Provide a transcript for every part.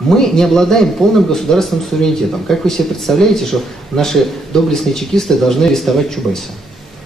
Мы не обладаем полным государственным суверенитетом. Как вы себе представляете, что наши доблестные чекисты должны арестовать Чубайса?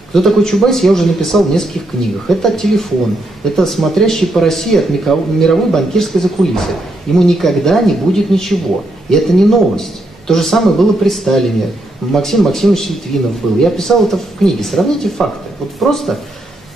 Кто такой Чубайс, я уже написал в нескольких книгах. Это телефон, это смотрящий по России от мировой банкирской закулисы. Ему никогда не будет ничего. И это не новость. То же самое было при Сталине. Максим Максимович Литвинов был. Я писал это в книге. Сравните факты. Вот просто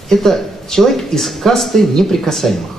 это человек из касты неприкасаемых.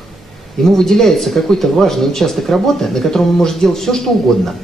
Ему выделяется какой-то важный участок работы, на котором он может делать все, что угодно.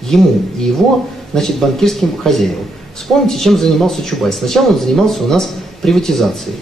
Ему и его, значит, банкирским хозяевам. Вспомните, чем занимался Чубайс. Сначала он занимался у нас приватизацией.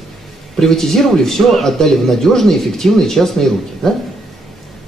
Приватизировали все, отдали в надежные, эффективные частные руки. Да?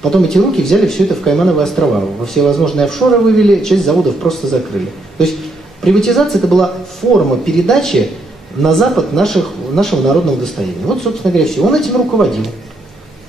Потом эти руки взяли все это в Каймановые острова. Во все возможные офшоры вывели, часть заводов просто закрыли. То есть приватизация это была форма передачи на Запад наших, нашего народного достояния. Вот, собственно говоря, все. Он этим руководил.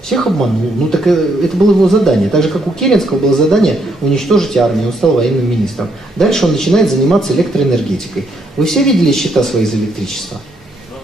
Всех обманул. Ну так э, это было его задание. Так же, как у Керенского было задание уничтожить армию. Он стал военным министром. Дальше он начинает заниматься электроэнергетикой. Вы все видели счета свои за электричество?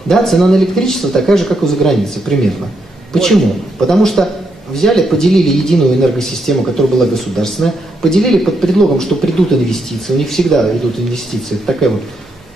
Да, цена на электричество такая же, как у заграницы, примерно. Почему? Потому что взяли, поделили единую энергосистему, которая была государственная, поделили под предлогом, что придут инвестиции. У них всегда идут инвестиции. Это такая вот,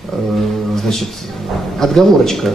э, значит, отговорочка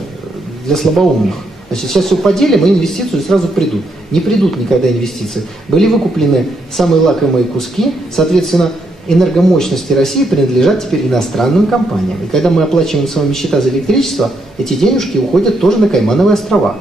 для слабоумных. Значит, сейчас все поделим, и инвестиции сразу придут. Не придут никогда инвестиции. Были выкуплены самые лакомые куски, соответственно, энергомощности России принадлежат теперь иностранным компаниям. И когда мы оплачиваем с вами счета за электричество, эти денежки уходят тоже на Каймановые острова.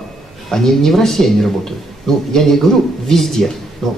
Они не в России они работают. Ну, я не говорю везде, но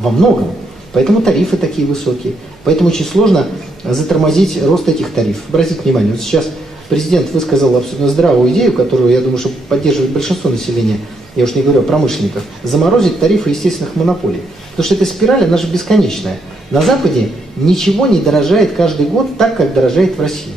во многом. Поэтому тарифы такие высокие. Поэтому очень сложно затормозить рост этих тарифов. Обратите внимание, вот сейчас президент высказал абсолютно здравую идею, которую, я думаю, что поддерживает большинство населения, я уж не говорю о промышленниках, заморозить тарифы естественных монополий. Потому что эта спираль, она же бесконечная. На Западе ничего не дорожает каждый год так, как дорожает в России.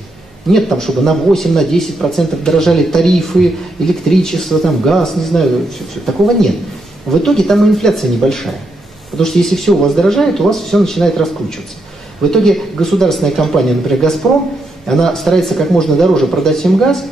Нет там, чтобы на 8, на 10 процентов дорожали тарифы, электричество, там, газ, не знаю, все, все. Такого нет. В итоге там инфляция небольшая. Потому что если все у вас дорожает, у вас все начинает раскручиваться. В итоге государственная компания, например, «Газпром», она старается как можно дороже продать всем газ,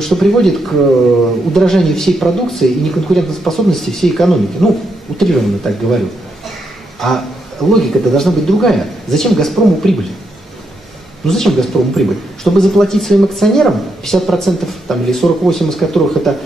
что приводит к э, удорожанию всей продукции и неконкурентоспособности всей экономики. Ну, утрированно так говорю. А логика-то должна быть другая. Зачем «Газпрому» прибыль? Ну зачем «Газпрому» прибыль? Чтобы заплатить своим акционерам 50% там, или 48% из которых это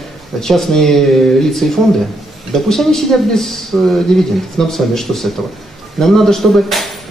частные лица и фонды, да пусть они сидят без э, дивидендов. Нам с вами что с этого? Нам надо, чтобы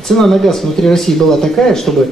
цена на газ внутри России была такая, чтобы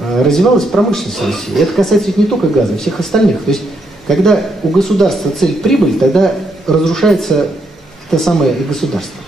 развивалась промышленность России. Это касается ведь не только газа, всех остальных. То есть, когда у государства цель прибыль, тогда разрушается это самое и государство.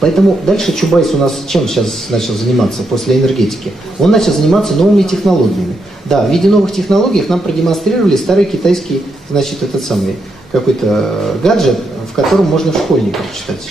Поэтому дальше Чубайс у нас чем сейчас начал заниматься после энергетики? Он начал заниматься новыми технологиями. Да, в виде новых технологий нам продемонстрировали старый китайский, значит, этот самый какой-то э, гаджет, в котором можно в школьниках читать.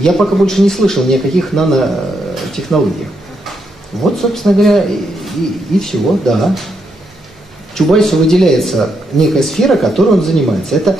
Я пока больше не слышал ни о каких нанотехнологиях. Вот, собственно говоря, и, и, и всего, да. Чубайсу выделяется некая сфера, которой он занимается. Это,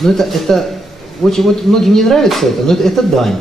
ну это, это очень, вот многим не нравится это, но это, это дань.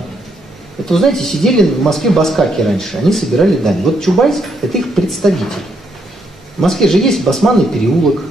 Это, вы знаете, сидели в Москве баскаки раньше, они собирали дань. Вот Чубайс – это их представитель. В Москве же есть Басманный переулок,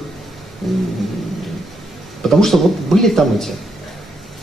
потому что вот были там эти,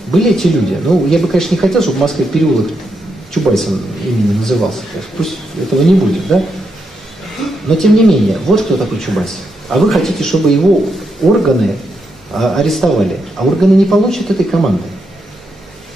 были эти люди. Ну, я бы, конечно, не хотел, чтобы в Москве переулок Чубайсом именно назывался. Пусть этого не будет, да? Но тем не менее, вот кто такой Чубайс. А вы хотите, чтобы его органы а, арестовали. А органы не получат этой команды.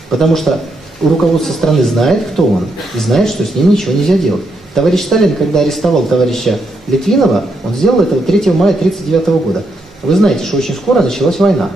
Потому что руководство страны знает, кто он, и знает, что с ним ничего нельзя делать. Товарищ Сталин, когда арестовал товарища Литвинова, он сделал это 3 мая 1939 года. Вы знаете, что очень скоро началась война.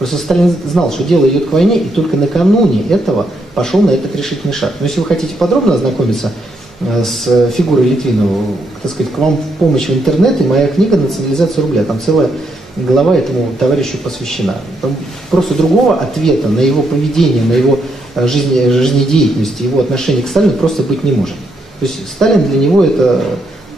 Просто Сталин знал, что дело идет к войне, и только накануне этого пошел на этот решительный шаг. Но если вы хотите подробно ознакомиться э, с фигурой Литвинова, так сказать, к вам помощь в интернете, моя книга «Национализация рубля», там целая глава этому товарищу посвящена. Там просто другого ответа на его поведение, на его Э, жизни, жизнедеятельности, его отношение к Сталину просто быть не может. То есть Сталин для него это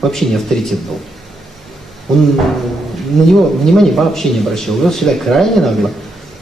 вообще не авторитет был. Он на него внимания вообще не обращал. Вел себя крайне нагло.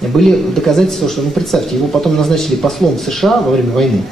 Были доказательства, что, ну представьте, его потом назначили послом США во время войны.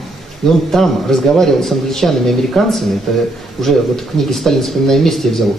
И он там разговаривал с англичанами и американцами. Это уже вот в книге «Сталин вспоминая вместе» я взял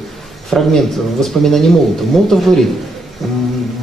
фрагмент воспоминаний Молотова. Молотов говорит,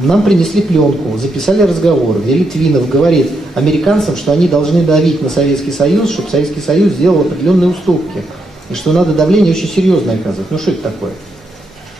нам принесли пленку, записали разговор, где Литвинов говорит американцам, что они должны давить на Советский Союз, чтобы Советский Союз сделал определенные уступки. И что надо давление очень серьезное оказывать. Ну что это такое?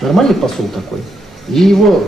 Нормальный посол такой. И его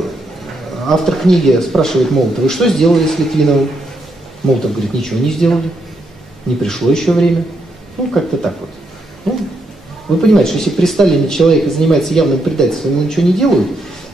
автор книги спрашивает Молотова, вы что сделали с Литвиновым? Молотов говорит, ничего не сделали. Не пришло еще время. Ну, как-то так вот. Ну, вы понимаете, что если при Сталине человек занимается явным предательством, ему ничего не делают,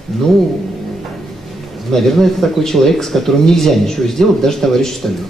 ну, наверное, это такой человек, с которым нельзя ничего сделать, даже товарищу Сталину.